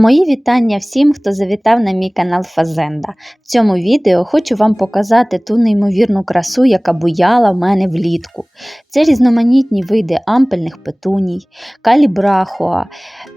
Мої вітання всім, хто завітав на мій канал Фазенда. В цьому відео хочу вам показати ту неймовірну красу, яка буяла в мене влітку. Це різноманітні види ампельних петуній, калібрахоа.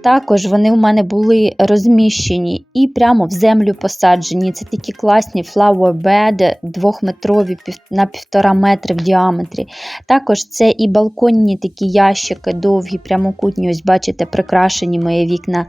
Також вони в мене були розміщені і прямо в землю посаджені. Це такі класні flower двохметрові на півтора метри в діаметрі. Також це і балконні такі ящики довгі, прямокутні, ось бачите, прикрашені мої вікна.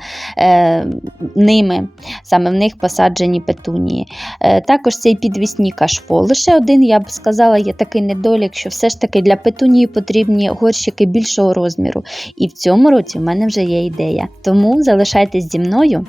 Ними, саме в них посаджені петунії. Е, також цей підвісні кашпо. Лише один, я б сказала, є такий недолік, що все ж таки для петунії потрібні горщики більшого розміру. І в цьому році в мене вже є ідея. Тому залишайтесь зі мною.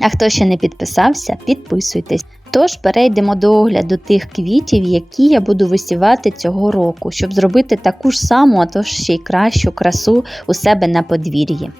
А хто ще не підписався, підписуйтесь. Тож перейдемо до огляду тих квітів, які я буду висівати цього року, щоб зробити таку ж саму, а то ще й кращу красу у себе на подвір'ї.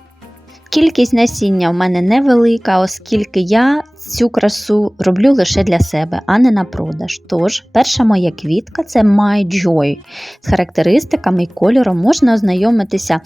Кількість насіння в мене невелика, оскільки я цю красу роблю лише для себе, а не на продаж. Тож, перша моя квітка це My Joy. З характеристиками і кольором можна ознайомитися,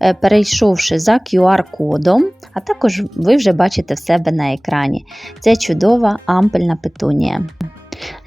е, перейшовши за QR-кодом, а також ви вже бачите в себе на екрані. Це чудова ампельна петунія.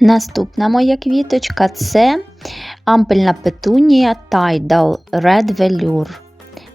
Наступна моя квіточка це ампельна петунія Tidal Red Velour.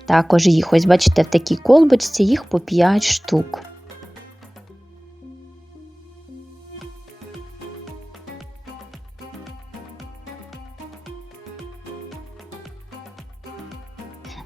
Також їх, ось, бачите, в такій колбочці їх по 5 штук.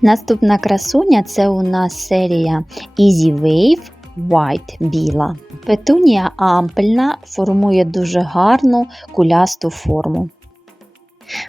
Наступна красуня це у нас серія Easy Wave White біла. Петунія ампельна формує дуже гарну кулясту форму.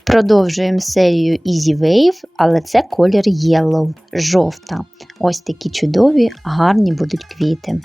Продовжуємо серію Easy Wave, але це колір Yellow, жовта. Ось такі чудові, гарні будуть квіти.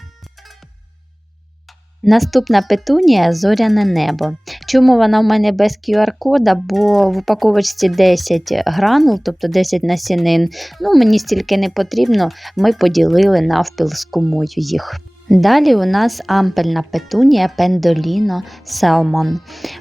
Наступна петунія зоряне небо. Чому вона в мене без QR-кода? Бо в упаковочці 10 гранул, тобто 10 насінин. Ну, Мені стільки не потрібно, ми поділили навпіл з кумою їх. Далі у нас ампельна петунія Pendolino Salmon.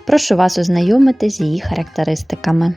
Прошу вас ознайомити з її характеристиками.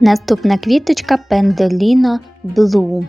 Наступна квіточка Pendolino Blue.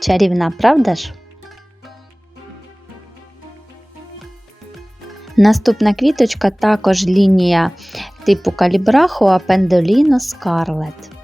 Чарівна, правда ж? Наступна квіточка також лінія типу Калібрахоа Pendolino Scarlet.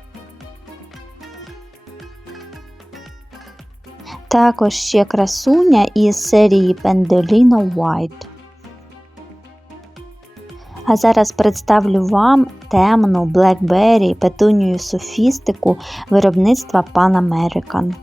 Також ще красуня із серії Pendolino White. А зараз представлю вам темну Blackberry петунію софістику виробництва Pan American.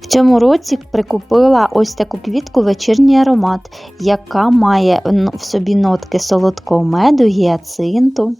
В цьому році прикупила ось таку квітку вечірній аромат, яка має в собі нотки солодкого меду, гіацинту.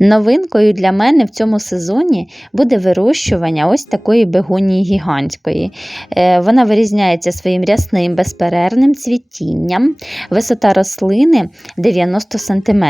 Новинкою для мене в цьому сезоні буде вирощування ось такої бегонії гігантської. Е, вона вирізняється своїм рясним безперервним цвітінням, висота рослини 90 см.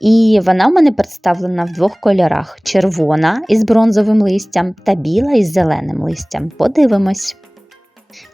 І вона в мене представлена в двох кольорах: червона із бронзовим листям та біла із зеленим листям. Подивимось.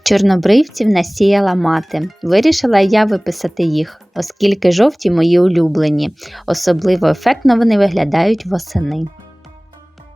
Чорнобривців насіяла мати. Вирішила я виписати їх, оскільки жовті мої улюблені, особливо ефектно вони виглядають восени.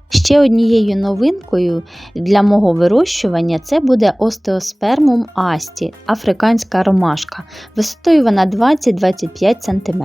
Ще однією новинкою для мого вирощування це буде остеоспермум асті, африканська ромашка. Висотою вона 20-25 см.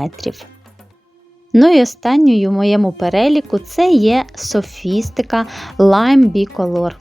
Ну і останньою в моєму переліку це є софістика Lime Bicolor.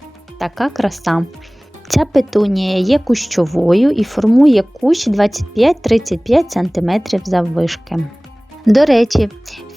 Така краса. Ця петунія є кущовою і формує кущ 25-35 см заввишки. До речі,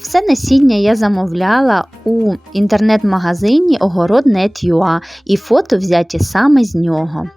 все насіння я замовляла у інтернет-магазині Огород.net.ua і фото взяті саме з нього.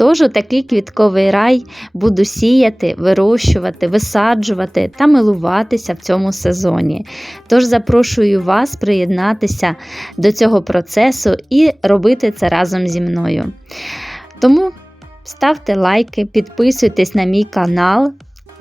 Тож такий квітковий рай буду сіяти, вирощувати, висаджувати та милуватися в цьому сезоні. Тож запрошую вас приєднатися до цього процесу і робити це разом зі мною. Тому ставте лайки, підписуйтесь на мій канал,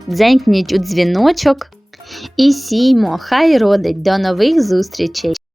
дзенькніть у дзвіночок і сіймо, хай родить до нових зустрічей!